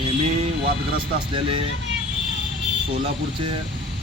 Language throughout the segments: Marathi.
नेहमी वादग्रस्त असलेले सोलापूरचे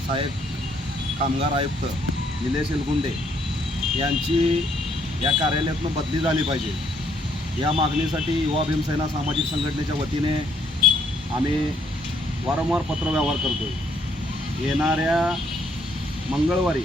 सहाय्यक कामगार आयुक्त निलेश एलगुंडे यांची या कार्यालयातून बदली झाली पाहिजे. या मागणीसाठी युवा भीमसेना सामाजिक संघटनेच्या वतीने आम्ही वारंवार पत्रव्यवहार करतो आहे येणाऱ्या मंगळवारी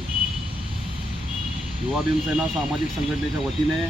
युवा भीमसेना सामाजिक संघटनेच्या वतीने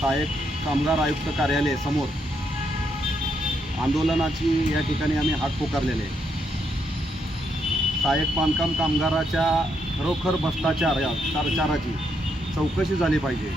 सहाय्यक कामगार आयुक्त कार्यालय समोर आंदोलनाची या ठिकाणी आम्ही हात पुकारलेले आहे. सहाय्यक बांधकाम कामगाराच्या खरोखर भ्रष्टाचार या सरचाराची चौकशी झाली पाहिजे.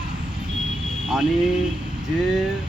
आणि जे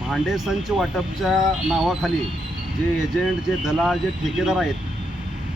भांडे संच वाटपच्या नावाखाली जे एजंट जे दलाल जे ठेकेदार आहेत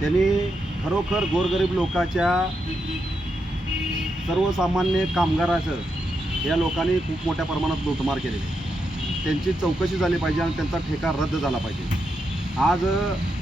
त्यांनी खरोखर गोरगरीब लोकाच्या सर्वसामान्य कामगाराचं या लोकांनी खूप मोठ्या प्रमाणात लूटमार केलेली आहे. त्यांची चौकशी झाली पाहिजे आणि त्यांचा ठेका रद्द झाला पाहिजे. आज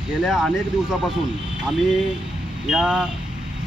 गेल्या अनेक दिवसापासून आम्ही या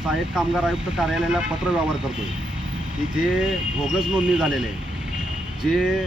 सहाय्यक कामगार आयुक्त कार्यालयाला पत्रव्यवहार करतो आहे की जे भोगस नोंदणी झालेले आहे जे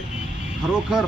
खरोखर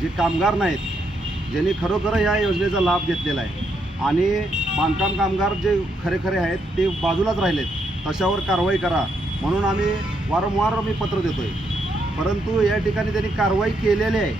जे कामगार नाहीत ज्यांनी खरोखर या योजनेचा लाभ घेतलेला आहे आणि बांधकाम कामगार जे खरे खरे आहेत ते बाजूलाच राहिलेत तशावर कारवाई करा म्हणून आम्ही वारंवार मी पत्र देतो आहे परंतु या ठिकाणी त्यांनी कारवाई केलेली आहे.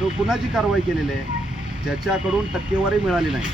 तो कुणाची कारवाई केलेली आहे? ज्याच्याकडून टक्केवारी मिळाली नाही.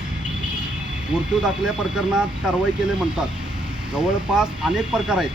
मृत्यू दाखल्या प्रकरणात कारवाई केले म्हणतात. जवळपास अनेक प्रकार आहेत.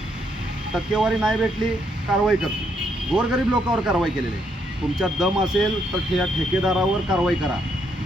टक्केवारी नाही भेटली कारवाई करतो. गोरगरीब लोकांवर कारवाई केलेली आहे. तुमच्या दम असेल तर ठे ठेकेदारावर कारवाई करा.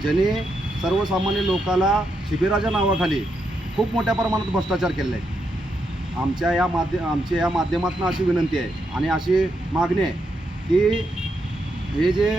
ज्याने सर्वसामान्य लोकाला शिबिराच्या नावाखाली खूप मोठ्या प्रमाणात भ्रष्टाचार केलेला आहे. आमच्या या माध्य आमच्या या माध्यमातून अशी विनंती आहे आणि अशी मागणी आहे की हे जे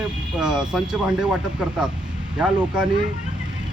संच भांडे वाटप करतात ह्या लोकांनी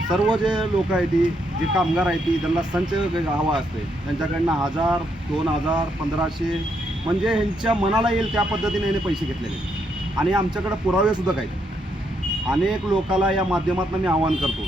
सर्व जे लोक आहेत ती जे कामगार आहेत ती त्यांना संच हवा असते त्यांच्याकडनं हजार दोन हजार पंधराशे म्हणजे ह्यांच्या मनाला येईल त्या पद्धतीने याने पैसे घेतलेले आहेत. आणि आमच्याकडे पुरावेसुद्धा आहेत अनेक लोकाला या माध्यमातून मी आवाहन करतो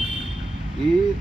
की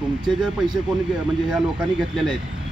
तुमचे जे पैसे कोणी घे- म्हणजे ह्या लोकांनी घेतलेले आहेत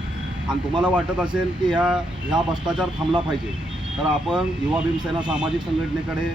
आणि तुम्हाला वाटत असेल की ह्या ह्या भ्रष्टाचार थांबला पाहिजे तर आपण युवा भीमसेना सामाजिक संघटनेकडे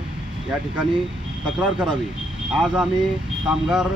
या ठिकाणी तक्रार करावी. आज आम्ही कामगार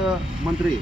मंत्री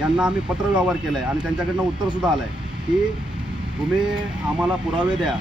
यांना आम्ही पत्रव्यवहार केला आहे आणि त्यांच्याकडनं उत्तरसुद्धा आलं आहे की तुम्ही आम्हाला पुरावे द्या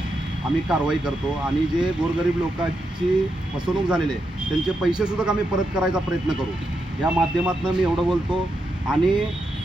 आम्ही कारवाई करतो आणि जे गोरगरीब लोकांची फसवणूक झालेली आहे त्यांचे पैसेसुद्धा आम्ही परत करायचा प्रयत्न करू. या माध्यमातून मी एवढं बोलतो आणि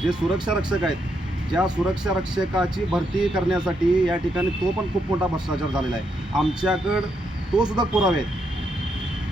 जे सुरक्षा रक्षक आहेत ज्या सुरक्षा रक्षकाची भरती करण्यासाठी या ठिकाणी तो पण खूप मोठा भ्रष्टाचार झालेला आहे. आमच्याकडं तो सुद्धा पुरावे आहेत.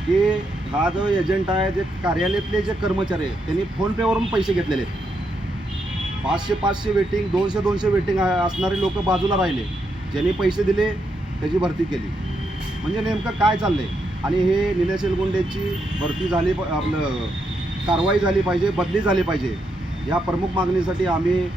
की हा जो एजंट आहे जे कार्यालयातले जे कर्मचारी आहेत त्यांनी फोनपेवरून पैसे घेतलेले आहेत. पाचशे पाचशे वेटिंग दोनशे दोनशे वेटिंग असणारे लोक बाजूला राहिले. ज्यांनी पैसे दिले त्याची भरती केली. म्हणजे नेमकं काय चाललं आहे आणि हे निलेश एलगुंडेची भरती झाली प- आपलं कारवाई झाली पाहिजे बदली झाली पाहिजे या प्रमुख मागणीसाठी आम्ही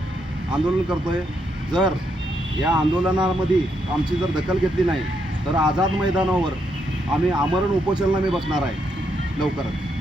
आंदोलन करतो आहे जर या आंदोलनामध्ये आमची जर दखल घेतली नाही तर आझाद मैदानावर आम्ही आमरण उपोषणाला मी बसणार आहे. लवकरच.